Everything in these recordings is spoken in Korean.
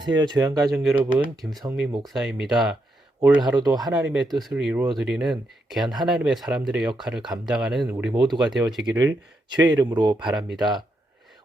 안녕하세요. 조양가족 여러분, 김성민 목사입니다. 올 하루도 하나님의 뜻을 이루어 드리는 귀한 하나님의 사람들의 역할을 감당하는 우리 모두가 되어지기를 주의 이름으로 바랍니다.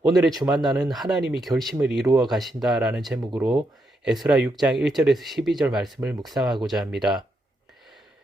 오늘의 주만나는 하나님이 결심을 이루어 가신다라는 제목으로 에스라 6장 1절에서 12절 말씀을 묵상하고자 합니다.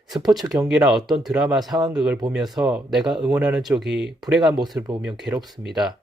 스포츠 경기나 어떤 드라마 상황극을 보면서 내가 응원하는 쪽이 불행한 모습을 보면 괴롭습니다.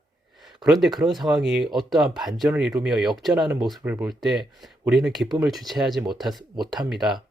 그런데 그런 상황이 어떠한 반전을 이루며 역전하는 모습을 볼 때 우리는 기쁨을 주체하지 못하, 못합니다.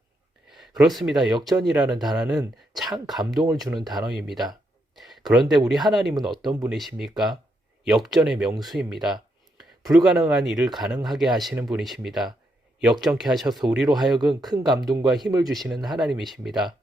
그렇습니다. 역전이라는 단어는 참 감동을 주는 단어입니다. 그런데 우리 하나님은 어떤 분이십니까? 역전의 명수입니다. 불가능한 일을 가능하게 하시는 분이십니다. 역전케 하셔서 우리로 하여금 큰 감동과 힘을 주시는 하나님이십니다.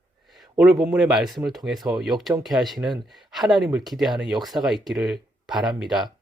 오늘 본문의 말씀을 통해서 역전케 하시는 하나님을 기대하는 역사가 있기를 바랍니다.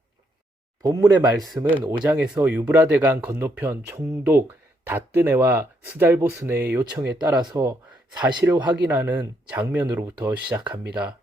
본문의 말씀은 5장에서 유브라데강 건너편 총독 다뜨네와 스달보스네의 요청에 따라서 사실을 확인하는 장면으로부터 시작합니다.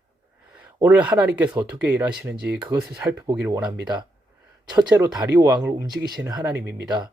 오늘 하나님께서 어떻게 일하시는지 그것을 살펴보기를 원합니다. 첫째로 다리오 왕을 움직이시는 하나님입니다.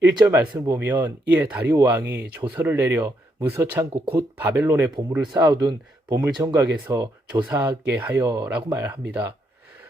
1절 말씀 보면 이에 다리오 왕이 조서를 내려 무서창고 곧 바벨론의 보물을 쌓아둔 보물 정각에서 조사하게 하여라고 말합니다.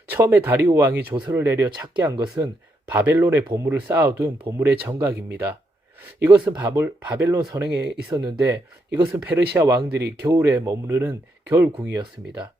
처음에 다리오 왕이 조서를 내려 찾게 한 것은 바벨론의 보물을 쌓아둔 보물의 정각입니다. 이것은 바벨론 선행에 있었는데 이것은 페르시아 왕들이 겨울에 머무르는 겨울궁이었습니다.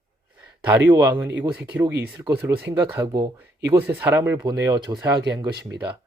다리오 왕은 이곳에 기록이 있을 것으로 생각하고 이곳에 사람을 보내어 조사하게 한 것입니다.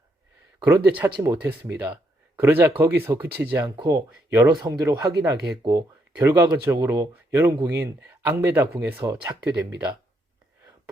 그런데 찾지 못했습니다. 그러자 거기서 그치지 않고 여러 성들을 확인하게 했고 결과적으로 여름 궁인 앙메다 궁에서 찾게 됩니다.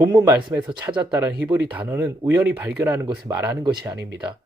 본문 말씀에서 찾았다는 히브리 단어는 우연히 발견하는 것을 말하는 것이 아닙니다.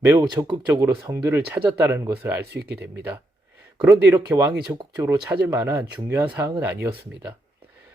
매우 적극적으로 성들을 찾았다는 것을 알 수 있게 됩니다. 그런데 이렇게 왕이 적극적으로 찾을 만한 중요한 사항은 아니었습니다.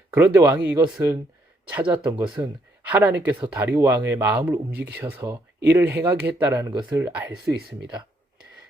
그런데 왕이 이것을 찾았던 것은 하나님께서 다리오 왕의 마음을 움직이셔서 이를 행하게 했다라는 것을 알 수 있습니다.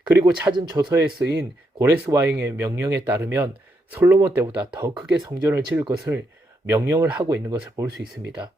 그리고 찾은 조서에 쓰인 고레스 왕의 명령에 따르면 솔로몬 때보다 더 크게 성전을 지을 것을 명령을 하고 있는 것을 볼 수 있습니다.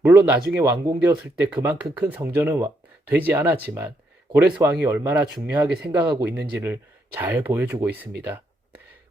물론 나중에 완공되었을 때 그만큼 큰 성전은 되지 않았지만 고레스 왕이 얼마나 중요하게 생각하고 있는지를 잘 보여주고 있습니다.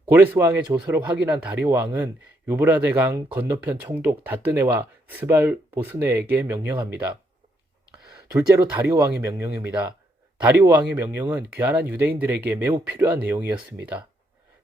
고레스 왕의 조서를 확인한 다리오 왕은 유브라데 강 건너편 총독 다뜨네와 스발 보스네에게 명령합니다. 둘째로 다리오 왕의 명령입니다. 다리오 왕의 명령은 귀환한 유대인들에게 매우 필요한 내용이었습니다.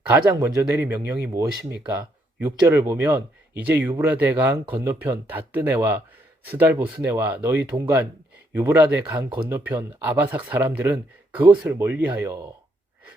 가장 먼저 내린 명령이 무엇입니까? 6절을 보면 이제 유브라데 강 건너편 다뜨네와 스달보스네와 너희 동간 유브라데 강 건너편 아바삭 사람들은 그것을 멀리하여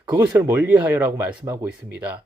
그것을 멀리하여라고 말씀하고 있습니다.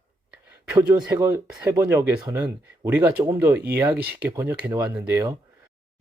표준 세번역에서는 우리가 조금 더 이해하기 쉽게 번역해 놓았는데요.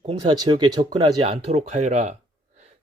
공사 지역에 접근하지 않도록 하여라.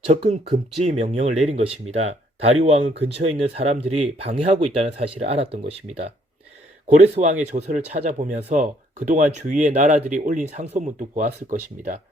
접근 금지 명령을 내린 것입니다. 다리오 왕은 근처에 있는 사람들이 방해하고 있다는 사실을 알았던 것입니다. 고레스 왕의 조서를 찾아보면서 그동안 주위의 나라들이 올린 상소문도 보았을 것입니다.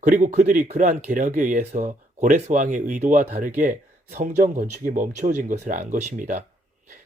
그리고 그들이 그러한 계략에 의해서 고레스 왕의 의도와 다르게 성전 건축이 멈춰진 것을 안 것입니다.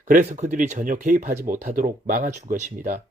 그래서 그들이 전혀 개입하지 못하도록 막아준 것입니다.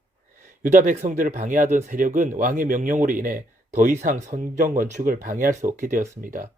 유다 백성들을 방해하던 세력은 왕의 명령으로 인해 더 이상 성전 건축을 방해할 수 없게 되었습니다.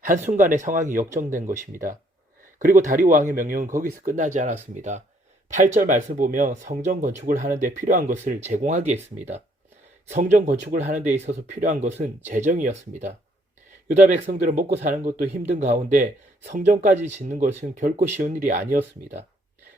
한순간에 상황이 역정된 것입니다. 그리고 다리오 왕의 명령은 거기서 끝나지 않았습니다. 8절 말씀 보면 성전 건축을 하는데 필요한 것을 제공하게 했습니다. 성전 건축을 하는 데 있어서 필요한 것은 재정이었습니다. 유다 백성들은 먹고 사는 것도 힘든 가운데 성전까지 짓는 것은 결코 쉬운 일이 아니었습니다.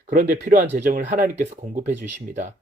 그런데 필요한 재정을 하나님께서 공급해 주십니다.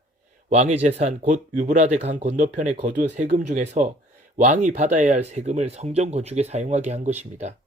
왕의 재산 곧 유브라데 강 건너편에 거둔 세금 중에서 왕이 받아야 할 세금을 성전 건축에 사용하게 한 것입니다.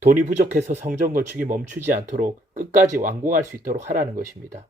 돈이 부족해서 성전 건축이 멈추지 않도록 끝까지 완공할 수 있도록 하라는 것입니다.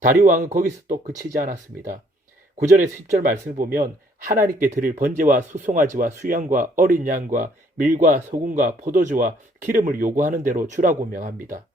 다리 왕은 거기서 또 그치지 않았습니다. 9절의 10절 말씀을 보면 하나님께 드릴 번제와 수송아지와 수양과 어린 양과 밀과 소금과 포도주와 기름을 요구하는 대로 주라고 명합니다.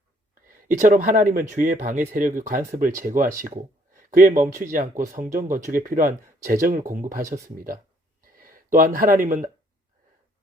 이처럼 하나님은 주의 방해 세력의 관습을 제거하시고 그에 멈추지 않고 성전 건축에 필요한 재정을 공급하셨습니다. 또한 하나님은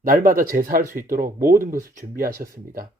날마다 제사할 수 있도록 모든 것을 준비하셨습니다.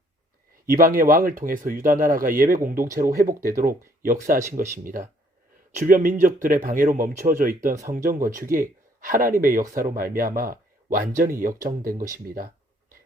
이방의 왕을 통해서 유다 나라가 예배 공동체로 회복되도록 역사하신 것입니다. 주변 민족들의 방해로 멈춰져 있던 성전 건축이 하나님의 역사로 말미암아 완전히 역정된 것입니다.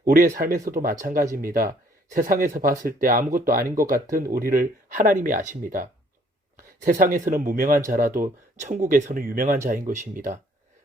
우리의 삶에서도 마찬가지입니다. 세상에서 봤을 때 아무것도 아닌 것 같은 우리를 하나님이 아십니다. 세상에서는 무명한 자라도 천국에서는 유명한 자인 것입니다.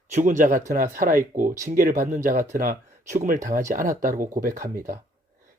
죽은 자 같으나 살아있고 징계를 받는 자 같으나 죽음을 당하지 않았다고 고백합니다.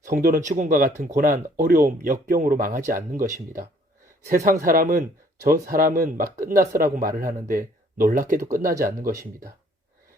성도는 죽음과 같은 고난, 어려움, 역경으로 망하지 않는 것입니다. 세상 사람은 저 사람은 막 끝났어라고 말을 하는데 놀랍게도 끝나지 않는 것입니다.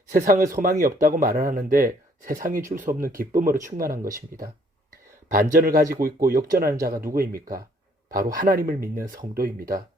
세상은 소망이 없다고 말을 하는데 세상이 줄 수 없는 기쁨으로 충만한 것입니다. 반전을 가지고 있고 역전하는 자가 누구입니까? 바로 하나님을 믿는 성도입니다.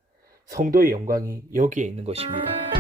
성도의 영광이 여기에 있는 것입니다.